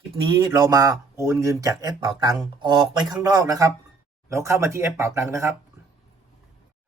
คลิปนี้เรามาโอนเงินจากแอปเป่าตังออกไปข้างนอกนะครับ เราเข้ามาที่แอปเป่าตังนะครับ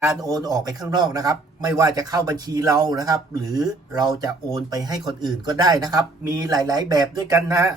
การโอนออกไปข้างนอกนะครับ ไม่ว่าจะเข้าบัญชีเรานะครับ หรือเราจะโอนไปให้คนอื่นก็ได้นะครับ มีหลาย ๆ แบบด้วยกันนะ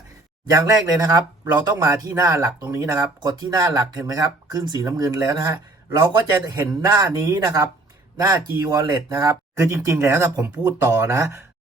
อย่างแรกเลยนะครับ เราต้องมาที่หน้าหลักตรงนี้นะครับ กดที่หน้าหลักเห็นไหมครับ ขึ้นสีน้ำเงินแล้วนะฮะเราก็จะเห็นหน้านี้นะครับ หน้า G Wallet นะครับ คือจริง ๆ แล้วถ้าผมพูดต่อนะ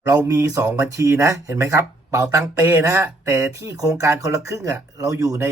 เรามี 2 บัญชีนะ เห็นไหมครับ เป๋าตังเปนะฮะแต่ที่โครงการคนละครึ่งอะเราอยู่ใน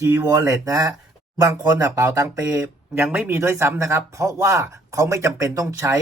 G Wallet นะฮะบางคนอะเป๋าตังเปยังไม่มีด้วยซ้ำนะครับ เพราะว่าเขาไม่จำเป็นต้องใช้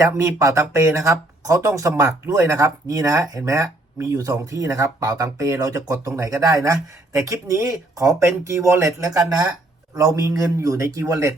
จะมีเป๋าตังเปนะครับเขาต้องสมัครด้วยนะครับ นี่นะเห็นไหมมีอยู่ 2 ที่นะครับ เป๋าตังเปเราจะกดตรงไหนก็ได้นะ แต่คลิปนี้ขอเป็น G Wallet แล้วกันนะฮะเรามีเงินอยู่ใน G Wallet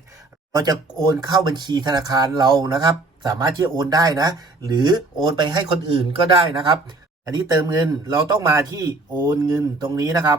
เราจะโอนเข้าบัญชีธนาคารเรานะครับ สามารถที่จะโอนได้นะ หรือโอนไปให้คนอื่นก็ได้นะครับ อันนี้เติมเงินเราต้องมาที่โอนเงินตรงนี้นะครับ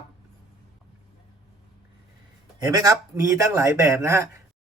เห็นไหมครับ มีตั้งหลายแบบนะฮะ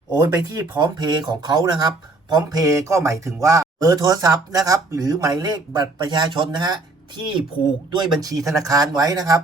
โอนไปที่พร้อมเพย์ของเขานะครับ พร้อมเพย์ก็หมายถึงว่าเบอร์โทรศัพท์นะครับ หรือหมายเลขบัตรประชาชนนะฮะที่ผูกด้วยบัญชีธนาคารไว้นะครับ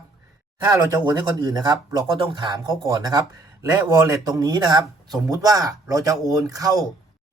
ถ้าเราจะโอนให้คนอื่นนะครับ เราก็ต้องถามเขาก่อนนะครับ และ wallet ตรงนี้นะครับ สมมุติว่าเราจะโอนเข้า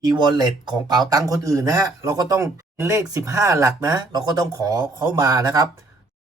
e-wallet ของเป๋าตังคนอื่นนะฮะเราก็ต้อง เลข 15 หลักนะ เราก็ต้องขอเขามานะครับ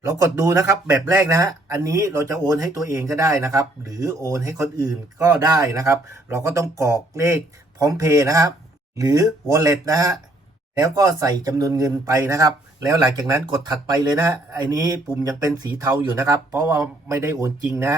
เรากดดูนะครับแบบแรกนะฮะอันนี้เราจะโอนให้ตัวเองก็ได้นะครับ หรือโอนให้คนอื่นก็ได้นะครับ เราก็ต้องกรอกเลขพร้อมเพย์นะครับ หรือ wallet นะฮะแล้วก็ใส่จำนวนเงินไปนะครับ แล้วหลังจากนั้นกดถัดไปเลยนะฮะไอ้นี้ปุ่มยังเป็นสีเทาอยู่นะครับ เพราะว่าไม่ได้โอนจริงนะ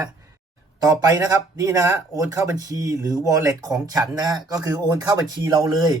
ต่อไปนะครับนี่นะฮะโอนเข้าบัญชีหรือ wallet ของฉันนะฮะก็คือโอนเข้าบัญชีเราเลย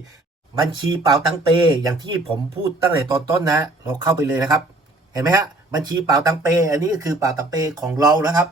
บัญชีเป๋าตังเป อย่างที่ผมพูดตั้งแต่ตอนต้นนะ เราเข้าไปเลยนะครับ เห็นไหมฮะบัญชีเป๋าตังเป อันนี้ก็คือเป๋าตังเปของเรานะครับ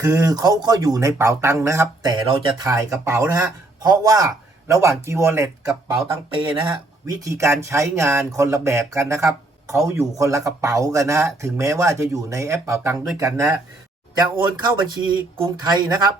คือเขาก็อยู่ในเป๋าตังนะครับ แต่เราจะถ่ายกระเป๋านะฮะเพราะว่าระหว่าง G Wallet กับเป๋าตังเปนะฮะวิธีการใช้งานคนละแบบกันนะครับเขาอยู่คนละกระเป๋ากันนะฮะถึงแม้ว่าจะอยู่ในแอปเป๋าตังด้วยกันนะจะโอนเข้าบัญชีกรุงไทยนะครับ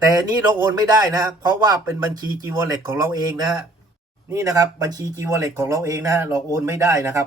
แต่นี่เราโอนไม่ได้นะ เพราะว่าเป็นบัญชี G Wallet ของเราเองนะฮะ นี่นะครับบัญชี G Wallet ของเราเองนะฮะเราโอนไม่ได้นะครับ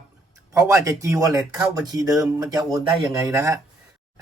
เพราะว่าจะ G Wallet เข้าบัญชีเดิมมันจะโอนได้ยังไงนะฮะ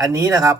อันนี้นะครับ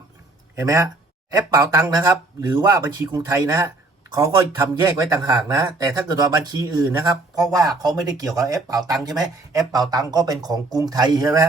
เห็นไหมฮะแอปเป๋าตังค์นะครับ หรือว่าบัญชีกรุงไทยนะฮะเขาก็ทำแยกไว้ต่างหากนะ แต่ถ้าเกิดว่าบัญชีอื่นนะครับ เพราะว่าเขาไม่ได้เกี่ยวกับแอปเป๋าตังค์ใช่ไหมแอปเป๋าตังค์ก็เป็นของกรุงไทยใช่ไหม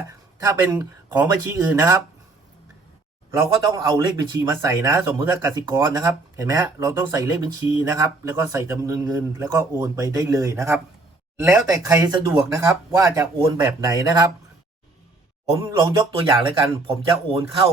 ถ้าเป็นของบัญชีอื่นนะครับ เราก็ต้องเอาเลขบัญชีมาใส่นะ สมมติว่ากสิกรนะครับ เห็นไหมฮะเราต้องใส่เลขบัญชีนะครับ แล้วก็ใส่จำนวนเงิน แล้วก็โอนไปได้เลยนะครับ แล้วแต่ใครสะดวกนะครับ ว่าจะโอนแบบไหนนะครับ ผมลองยกตัวอย่างเลยกัน ผมจะโอนเข้า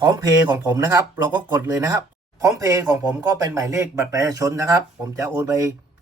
พร้อมเพย์ของผมนะครับ เราก็กดเลยนะครับพร้อมเพย์ของผมก็เป็นหมายเลขบัตรประชาชนนะครับ ผมจะโอนไป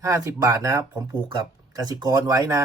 ห้าสิบาทนะ ผมผูกกับกสิกรไว้นะ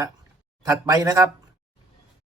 ถัดไปนะครับ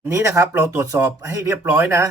นี้นะครับเราตรวจสอบให้เรียบร้อยนะ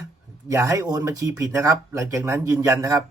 อย่าให้โอนบัญชีผิดนะครับ หลังจากนั้นยืนยันนะครับ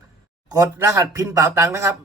กดรหัสพินเป๋าตังค์นะครับ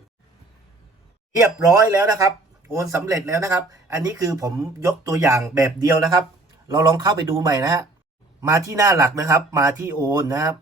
เรียบร้อยแล้วนะครับ โอนสำเร็จแล้วนะครับ อันนี้คือผมยกตัวอย่างแบบเดียวนะครับ เราลองเข้าไปดูใหม่นะฮะมาที่หน้าหลักนะครับ มาที่โอนนะครับ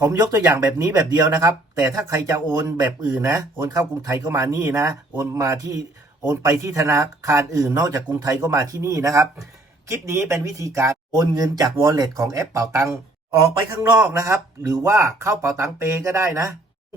ผมยกตัวอย่างแบบนี้แบบเดียวนะครับ แต่ถ้าใครจะโอนแบบอื่นนะ โอนเข้ากรุงไทยก็มานี่นะ โอนมาที่โอนไปที่ธนาคารอื่น นอกจากกรุงไทยก็มาที่นี่นะครับ คลิปนี้เป็นวิธีการโอนเงินจาก wallet ของแอปเป๋าตัง ออกไปข้างนอกนะครับ หรือว่าเข้าเป๋าตังเปก็ได้นะ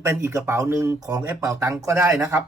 เป็นอีกกระเป๋าหนึ่งของแอปเป๋าตังก็ได้นะครับ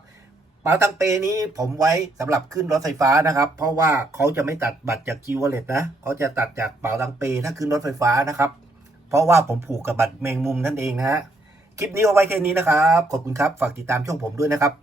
เป๋าตังเปนี้ผมไว้สำหรับขึ้นรถไฟฟ้านะครับ เพราะว่าเขาจะไม่ตัดบัตรจาก G Wallet นะเขาจะตัดจากเป๋าตังเปถ้าขึ้นรถไฟฟ้านะครับ เพราะว่าผมผูกกับบัตรแมงมุมนั่นเองนะฮะคลิปนี้เอาไว้แค่นี้นะครับ ขอบคุณครับ ฝากติดตามช่องผมด้วยนะครับ